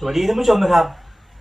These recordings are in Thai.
สวัสดีท่านผู้ชมนะครับ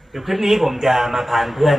เดี๋ยวคลิปนี้ผมจะมาพาเพื่อน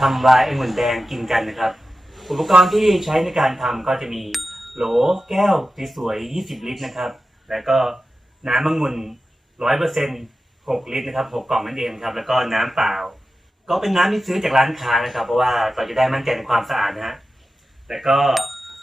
ทำวายองุ่นแดงกินกันนะครับ อุปกรณ์ที่ใช้ในการทำก็จะมีโหลแก้วสวยๆ20 ลิตรนะครับ แล้วก็น้ำองุ่น100% 6 ลิตรนะครับ6กล่องนั่นเองครับ แล้วก็น้ำเปล่า ก็เป็นน้ำที่ซื้อจากร้านค้านะครับ เพราะว่าเราจะได้มั่นใจในความสะอาดนะฮะ แล้วก็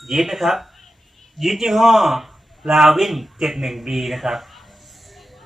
ยีสต์นะครับ ยีสต์ยี่ห้อลาวิน 71B นะครับ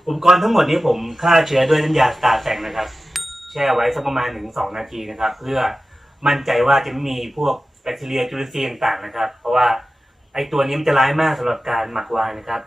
อุปกรณ์ทั้งหมดนี้ผมฆ่าเชื้อด้วยน้ำยาสตาร์แสงนะครับ แช่ไว้สักประมาณถึง2นาทีนะครับ เพื่อมั่นใจว่าจะไม่มีพวกแบคทีเรียจุลินทรีย์ต่างๆนะครับ เพราะว่าไอตัวนี้มันจะร้ายมากสำหรับการหมักไวน์นะครับ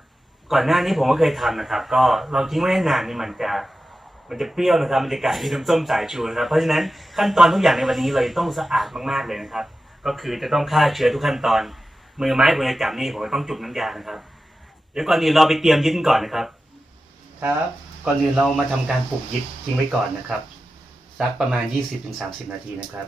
ก่อนหน้านี้ผมก็เคยทำนะครับ ก็เราทิ้งไว้นานนี่มันจะมันจะเปรี้ยวนะครับมันจะกลายเป็นน้ำส้มสายชูนะครับ เพราะฉะนั้นขั้นตอนทุกอย่างในวันนี้เราต้องสะอาดมากๆเลยนะครับ ก็คือจะต้องฆ่าเชื้อทุกขั้นตอน มือไม้ผมจะจับนี่ผมต้องจุ่มน้ำยานะครับเดี๋ยวก่อนอื่นเราไปเตรียมยึดก่อนนะครับ ครับก่อนอื่นเรามาทำการปลูกยึดทิ้งไว้ก่อนนะครับสักประมาณ 20-30 นาทีนะครับ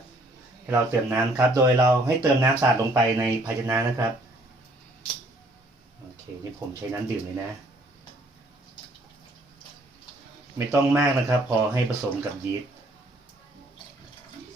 ให้เราเติมน้ำครับ โดยเราให้เติมน้ำสะอาดลงไปในภาชนะนะครับโอเคนี่ผมใช้น้ำดื่มเลยนะ ไม่ต้องมากนะครับ พอให้ผสมกับยีสต์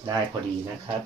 ได้พอดีนะครับ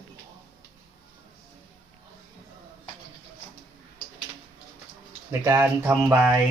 ในการทำไวน์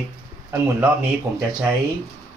องุ่นรอบนี้ผมจะใช้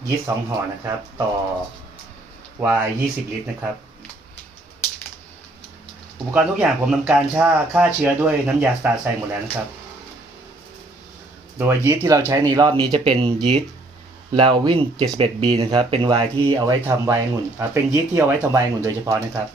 ยีสต์สองห่อนะครับ ต่อวน์ยี่สิบลิตรนะครับ อุปกรณ์ทุกอย่างผมทำการฆ่าฆ่าเชื้อด้วยน้ำยาสตาร์ไซหมดแล้วนะครับ โดยยีสต์ที่เราใช้ในรอบนี้จะเป็นยีสต์ลาวิน 71B นะครับ เป็นวน์ที่เอาไว้ทำวน์องุ่นเป็นยีสต์ที่เอาไว้ทำวน์องุ่นโดยเฉพาะนะครับ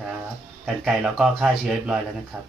ครับ กันไก่เราก็ฆ่าเชื้อเรียบร้อยแล้วนะครับ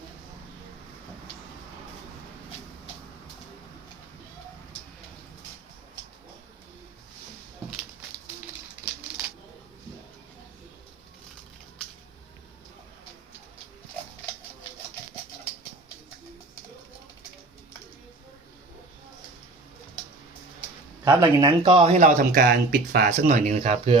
ครับหลังจากนั้นก็ให้เราทำการปิดฝาสักหน่อยหนึ่งนะครับ เพื่อ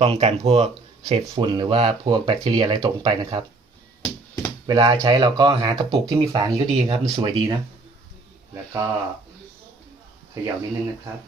ป้องกันพวกเศษฝุ่นหรือว่าพวกแบคทีเรียอะไรตกลงไปนะครับ เวลาใช้เราก็หากระปุกที่มีฝาอย่างนี้ก็ดีครับ มันสวยดีนะ แล้วก็เขย่านิดนึงนะครับ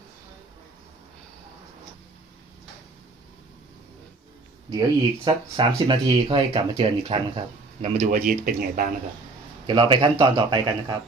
เดี๋ยวอีกสัก30นาทีค่อยกลับมาเจอกันอีกครั้งนะครับเรามาดูว่ายีสต์เป็นไงบ้างนะครับ เดี๋ยวเราไปขั้นตอนต่อไปกันนะครับ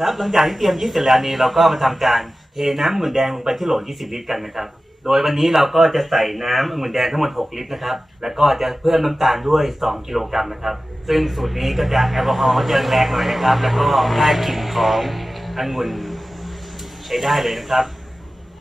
ครับหลังจากที่เตรียมยีสต์เสร็จแล้วนี่เราก็มาทำการ เทน้ำองุ่นแดงลงไปที่โหล 20 ลิตรกันนะครับ โดยวันนี้เราก็จะใส่น้ำองุ่นแดงทั้งหมด 6 ลิตรนะครับ แล้วก็จะเพิ่มน้ำตาลด้วย 2 กิโลกรัมนะครับ ซึ่งสูตรนี้ก็จะแอลกอฮอล์จะแรงหน่อยนะครับ แล้วก็ได้กลิ่นขององุ่นใช้ได้เลยนะครับ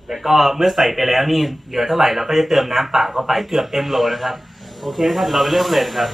แล้วก็เมื่อใส่ไปแล้วนี่เหลือเท่าไหร่เราก็จะเติมน้ำเปล่าเข้าไปเกือบเต็มโหลนะครับ โอเคนะครับเราไปเริ่มเลยนะครับ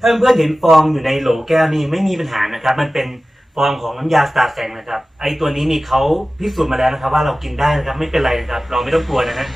ถ้าเพื่อนๆเห็นฟองอยู่ในโหลแก้วนี่ไม่มีปัญหานะครับ มันเป็น ฟองของน้ำยาสตาร์แซงนะครับ ไอตัวนี้นี่เขาพิสูจน์มาแล้วนะครับ ว่าเรากินได้นะครับ ไม่เป็นไรนะครับ เราไม่ต้องกลัวนะฮะ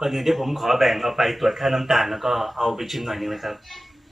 ก่อนอื่นที่ผมขอแบ่งเอาไปตรวจค่าน้ำตาล แล้วก็เอาไปชิมหน่อยนึงนะครับ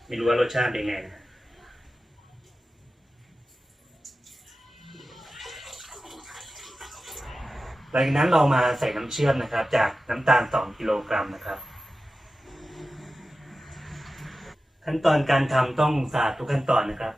ไม่รู้ว่ารสชาติเป็นไงนะหลังจากนั้นเรามาใส่น้ำเชื่อมนะครับ จากน้ำตาล 2 กิโลกรัมนะครับ ขั้นตอนการทำต้องสะอาดทุกขั้นตอนนะครับ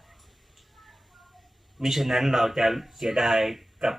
มิฉะนั้นเราจะเสียดายกับ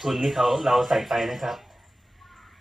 ทุนที่เขาเราใส่ไปนะครับ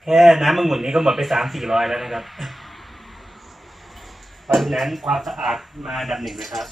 แค่น้ำมะงุ่นนี้ก็หมดไปสามสี่ร้อยแล้วนะครับ เพราะฉะนั้นความสะอาดมาดับหนึ่งนะครับ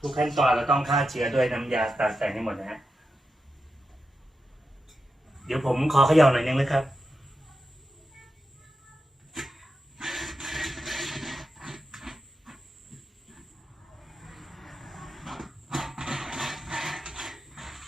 ทุกขั้นตอนเราต้องฆ่าเชื้อด้วยน้ำยาตาร์แสงให้หมดนะฮะเดี๋ยวผมขอเขย่าหน่อยนึงนะครับ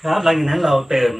ครับหลังจากนั้นเราเติม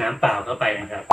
น้ำเปล่าเข้าไปนะครับ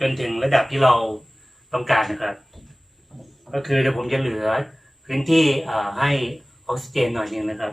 จนถึงระดับที่เราต้องการนะครับ ก็คือเดี๋ยวผมจะเหลือพื้นที่ให้ออกซิเจนหน่อยหนึงนะครับ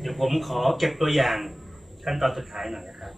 เดี๋ยวผมขอเก็บตัวอย่างขั้นตอนสุดท้ายหน่อยนะครับ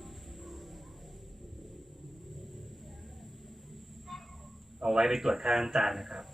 เอาไว้ไปตรวจค่าน้ำตาลนะครับ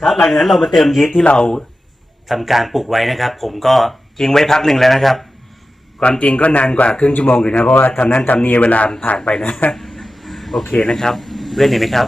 ครับหลังจากนั้นเรามาเติมยีสต์ที่เราทำการปลูกไว้นะครับ ผมก็ทิ้งไว้พักหนึ่งแล้วนะครับ ความจริงก็นานกว่าครึ่งชั่วโมงอยู่นะ เพราะว่าทำนั้นทำนี่เวลาผ่านไปนะ โอเคนะครับ เพื่อนเห็นไหมครับ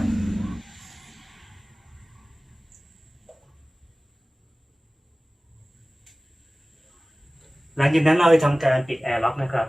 หลังจากนั้นเราจะทำการปิดแอร์ล็อกนะครับ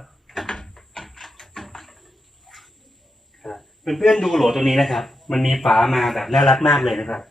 ครับเพื่อนๆดูโหลตัวนี้นะครับ มันมีฝามาแบบน่ารักมากเลยนะครับ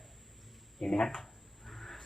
เห็นไหมฮะ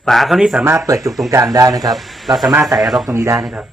ฝาเขานี่สามารถเปิดจุกตรงกลางได้นะครับ เราสามารถใส่ล็อกตรงนี้ได้นะครับ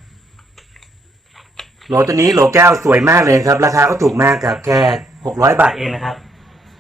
โหลตัวนี้โหลแก้วสวยมากเลยครับ ราคาก็ถูกมากครับแค่หกร้อยบาทเองนะครับ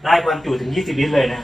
ได้ความจุถึงยี่สิบลิตรเลยนะ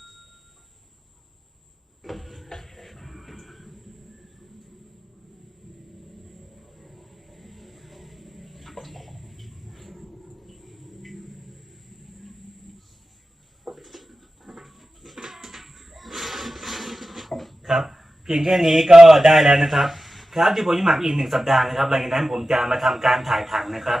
ครับเพียงแค่นี้ก็ได้แล้วนะครับ ครับที่ผมจะหมักอีกหนึ่งสัปดาห์นะครับ หลังจากนั้นผมจะมาทำการถ่ายถังนะครับ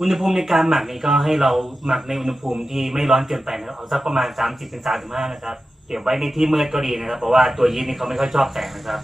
อุณหภูมิในการหมักนี่ก็ให้เราหมักในอุณหภูมิที่ไม่ร้อนเกินไปนะครับเอาสักประมาณ 30-35ถึง35นะครับเก็บไว้ในที่มืดก็ดีนะครับ เพราะว่าตัวยีสต์นี่เขาไม่ค่อยชอบแสงนะครับ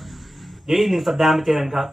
เดี๋ยวอีกหนึ่งสัปดาห์มาเจอกันครับ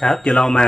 ครับ เดี๋ยวเรามา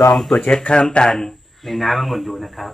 ลองตรวจเช็คค่าน้ำตาลในน้ำมันหมดดูนะครับ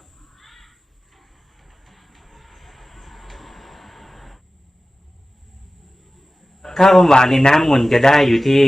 ค่าความหวานในน้ำองุ่นจะได้อยู่ที่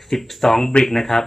12 บริกนะครับ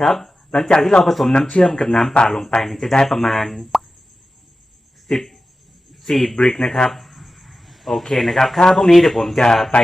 ครับ หลังจากที่เราผสมน้ำเชื่อมกับน้ำเปล่าลงไปเนี่ยจะได้ประมาณ 14 บริกนะครับ โอเคนะครับ ค่าพวกนี้เดี๋ยวผมจะไป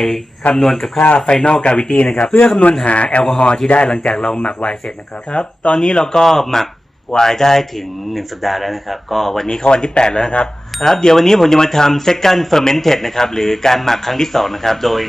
คำนวณกับค่า Final Gravity นะครับ เพื่อคำนวณหาแอลกอฮอล์ที่ได้หลังจากเราหมักไวน์เสร็จนะครับ ครับ ตอนนี้เราก็หมักไวน์ได้ถึง 1 สัปดาห์แล้วนะครับ ก็วันนี้เข้าวันที่ 8 แล้วนะครับ ครับ เดี๋ยววันนี้ผมจะมาทำ second fermented นะครับ หรือการหมักครั้งที่ 2 นะครับ โดย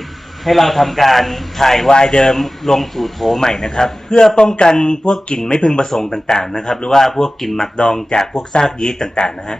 ให้เราทำการถ่ายวน์เดิมลงสู่โถใหม่นะครับ เพื่อป้องกันพวกกลิ่นไม่พึงประสงค์ต่างๆนะครับ หรือว่าพวกกลิ่นหมักดองจากพวกซากยีสต์ต่างๆนะฮะ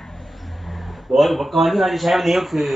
โดยอุปกรณ์ที่เราจะใช้วันนี้ก็คือ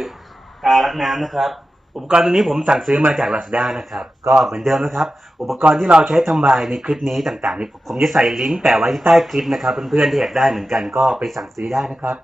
การรักน้ำนะครับ อุปกรณ์ตัวนี้ผมสั่งซื้อมาจาก Lazada นะครับ ก็เหมือนเดิมนะครับ อุปกรณ์ที่เราใช้ทำไวน์ในคลิปนี้ต่างๆนี่ผมจะใส่ลิงก์แปะไว้ที่ใต้คลิปนะครับ เพื่อนๆที่อยากได้เหมือนกันก็ไปสั่งซื้อได้นะครับ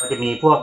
ก็จะมีพวก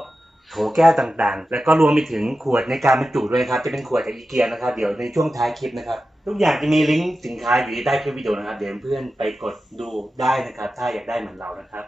โถแก้วต่างๆ แล้วก็รวมไปถึงขวดในการบรรจุด้วยครับ จะเป็นขวดจากอีเกียนะครับ เดี๋ยวในช่วงท้ายคลิปนะครับ ทุกอย่างจะมีลิงก์สินค้าอยู่ที่ใต้คลิปวิดีโอนะครับ เดี๋ยวเพื่อนไปกดดูได้นะครับ ถ้าอยากได้เหมือนเรานะครับ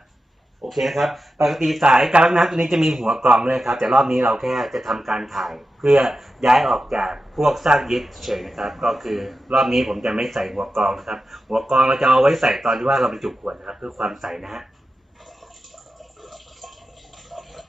โอเคนะครับ ปกติสายการรักน้ำตัวนี้จะมีหัวกรองด้วยครับ แต่รอบนี้เราแค่จะทำการถ่าย เพื่อย้ายออกจากพวกซากยีสต์เฉยนะครับ ก็คือรอบนี้ผมจะไม่ใส่หัวกรองนะครับ หัวกรองเราจะเอาไว้ใส่ตอนที่ว่าเราบรรจุขวดนะครับ เพื่อความใสนะฮะ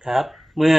ครับ เมื่อ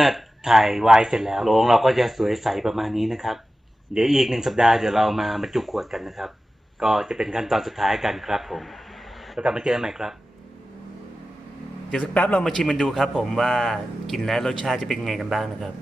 ถ่ายไวน์เสร็จแล้วโรงเราก็จะสวยใสประมาณนี้นะครับ เดี๋ยวอีกหนึ่งสัปดาห์เดี๋ยวเรามาบรรจุขวดกันนะครับ ก็จะเป็นขั้นตอนสุดท้ายกันครับผมแล้วกลับมาเจอกันใหม่ครับเดี๋ยวสักแป๊บเรามาชิมมันดูครับ ผมว่ากินแล้วรสชาติจะเป็นไงกันบ้างนะครับ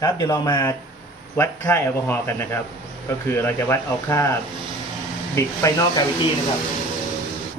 ครับเดี๋ยวเรามาวัดค่าแอลกอฮอล์กันนะครับ ก็คือเราจะวัดเอาค่า บิดไฟนอลกาวิตี้นะครับ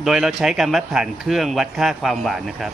โดยเราใช้การวัดผ่านเครื่องวัดค่าความหวานนะครับ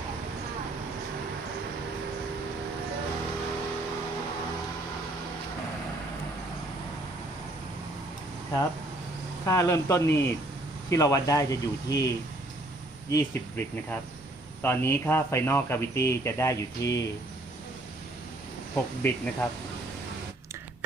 ครับ ค่าเริ่มต้นนี่ที่เราวัดได้จะอยู่ที่ 20บริกนะครับ ตอนนี้ค่าไฟนอลกาวิตี้จะได้อยู่ที่ 6 บิตนะครับ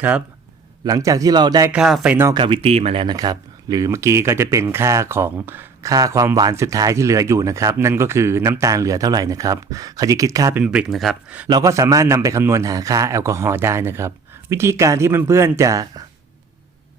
ครับ หลังจากที่เราได้ค่า Final Gravity มาแล้วนะครับ หรือเมื่อกี้ก็จะเป็นค่าของค่าความหวานสุดท้ายที่เหลืออยู่นะครับ นั่นก็คือน้ำตาลเหลือเท่าไหร่นะครับเขาจะคิดค่าเป็นบริกนะครับ เราก็สามารถนำไปคำนวณหาค่าแอลกอฮอล์ได้นะครับ วิธีการที่เพื่อนๆจะ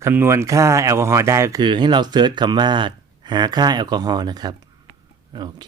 คำนวณค่าแอลกอฮอล์ได้ก็คือ ให้เราเซิร์ชคำว่าหาค่าแอลกอฮอล์นะครับโอเค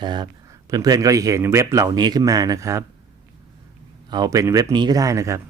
ครับเพื่อนๆก็จะเห็นเว็บเหล่านี้ขึ้นมานะครับ เอาเป็นเว็บนี้ก็ได้นะครับ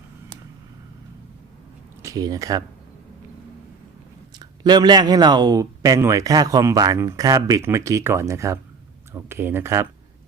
นะครับ เริ่มแรกให้เราแปลงหน่วยค่าความหวานค่าบิกเมื่อกี้ก่อนนะครับ โอเคนะครับ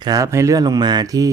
ครับให้เลื่อนลงมาที่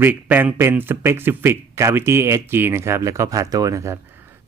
บิกแปลงเป็น specific gravity SG นะครับ แล้วก็พาโตนะครับ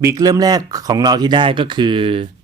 บิกเริ่มแรกของเราที่ได้ก็คือ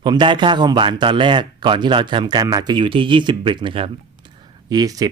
ผมได้ค่าความหวานตอนแรกก่อนที่เราทำการหมักจะอยู่ที่ 20บริกนะครับ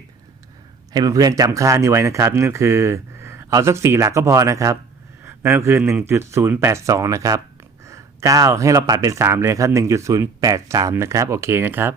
20 ให้เพื่อนๆจำค่านี้ไว้นะครับนั่นคือ เอาสักสี่หลักก็พอนะครับ นั่นก็คือ 1.082 นะครับ 9 ให้เราปัดเป็น 3 เลยครับ 1.083 นะครับ โอเคนะครับ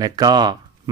แล้วก็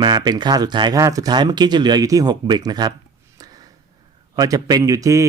มาเป็นค่าสุดท้าย ค่าสุดท้ายเมื่อกี้จะเหลืออยู่ที่ 6 บริกนะครับ ก็จะเป็นอยู่ที่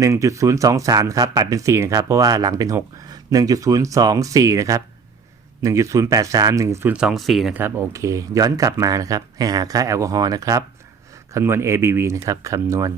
1.023นะครับ ปัดเป็น 4 นะครับ เพราะว่าหลังเป็น 6 1.024 นะครับ 1.083 1.024 นะครับ โอเค ย้อนกลับมานะครับ ให้หาค่าแอลกอฮอล์นะครับ คำนวณ ABV นะครับ คำนวณ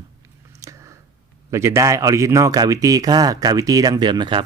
เราจะได้ Original Gravity ค่า Gravity ดั้งเดิมนะครับ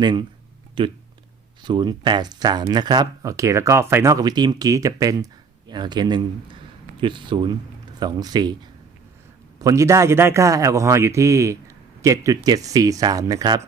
1.083 นะครับ โอเค แล้วก็ Final Gravity เมื่อกี้จะเป็นโอเค 1.024 ผลที่ได้จะได้ค่าแอลกอฮอล์อยู่ที่ 7.743 นะครับ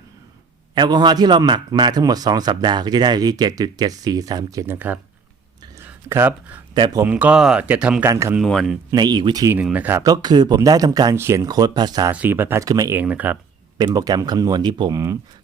แอลกอฮอล์ที่เราหมักมาทั้งหมด 2 สัปดาห์ก็จะได้อยู่ที่ 7.7437 นะครับ ครับ แต่ผมก็จะทำการคำนวณในอีกวิธีหนึ่งนะครับ ก็คือผมได้ทำการเขียนโค้ดภาษา C ประพัดขึ้นมาเองนะครับ เป็นโปรแกรมคำนวณที่ผม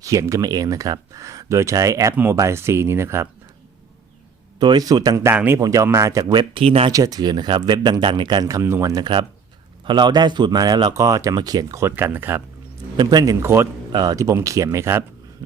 เขียนขึ้นมาเองนะครับ โดยใช้แอป Mobile C นี้นะครับ โดยสูตรต่างๆ นี่ผมจะเอามาจากเว็บที่น่าเชื่อถือนะครับ เว็บดังๆ ในการคำนวณนะครับ พอเราได้สูตรมาแล้วเราก็จะมาเขียนโค้ดกันนะครับ เพื่อนๆเห็นโค้ดที่ผมเขียนไหมครับ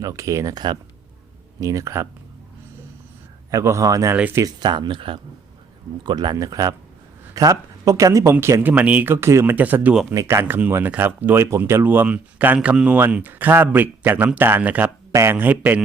โอเคนะครับ นี่นะครับแอลกอฮอล์ analysis 3นะครับ กดรันนะครับครับโปรแกรมที่ผมเขียนขึ้นมานี้ก็คือมันจะสะดวกในการคำนวณนะครับ โดยผมจะรวมการคำนวณค่าบริกจากน้ำตาลนะครับ แปลงให้เป็น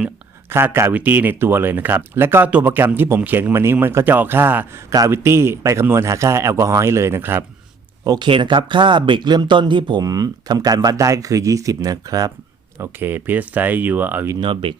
ค่ากาวิตี้ในตัวเลยนะครับ แล้วก็ตัวโปรแกรมที่ผมเขียนขึ้นมานี้มันก็จะเอาค่ากาวิตี้ไปคำนวณหาค่าแอลกอฮอล์ให้เลยนะครับ โอเคนะครับ ค่าบริกเริ่มต้นที่ผมทำการวัดได้ก็คือ 20 นะครับ โอเค precise your original brick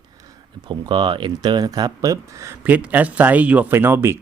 ผมก็ enter นะครับปุ๊บ precise your final brick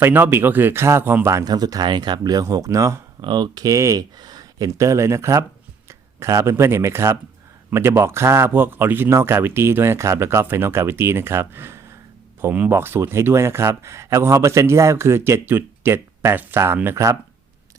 final brick ก็คือค่าความหวานครั้งสุดท้ายนะครับ เหลือ 6 เนาะโอเค enter เลยนะครับครับเพื่อนๆเห็นไหมครับ มันจะบอกค่าพวก original gravity ด้วยนะครับ แล้วก็ final gravity นะครับ ผมบอกสูตรให้ด้วยนะครับ แอลกอฮอล์เปอร์เซ็นต์ที่ได้ก็คือ 7.783 นะครับ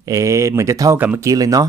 เอ๊เหมือนจะเท่ากับเมื่อกี้เลยเนาะ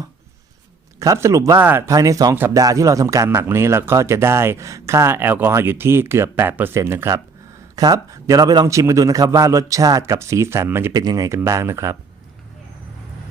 ครับสรุปว่าภายใน 2 สัปดาห์ที่เราทำการหมักวันนี้เราก็จะได้ค่าแอลกอฮอล์อยู่ที่เกือบ 8%นะครับ ครับ เดี๋ยวเราไปลองชิมกันดูนะครับ ว่ารสชาติกับสีสันมันจะเป็นยังไงกันบ้างนะครับ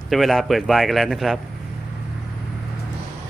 จะเวลาเปิดไวน์กันแล้วนะครับ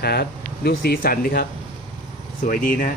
ครับ ดูสีสันดิครับ สวยดีนะ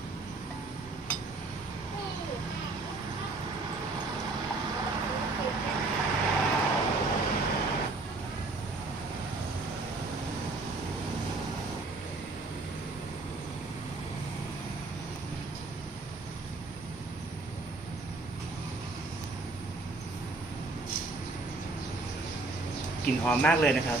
กลิ่นหอมมากเลยนะครับ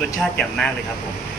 รสชาติแจ่มมากเลยครับผม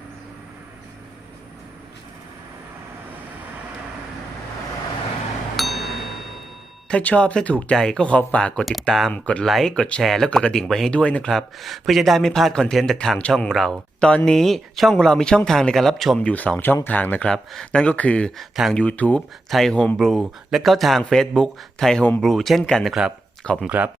ถ้าชอบถ้าถูกใจก็ขอฝากกดติดตาม กดไลค์กดแชร์และกดกระดิ่งไว้ให้ด้วยนะครับ เพื่อจะได้ไม่พลาดคอนเทนต์จากทางช่องเรา ตอนนี้ช่องของเรามีช่องทางในการรับชมอยู่ 2 ช่องทางนะครับ นั่นก็คือทาง YouTube ไทย Home Brew และก็ทาง Facebook ไทย Home Brew เช่นกันนะครับ ขอบคุณครับ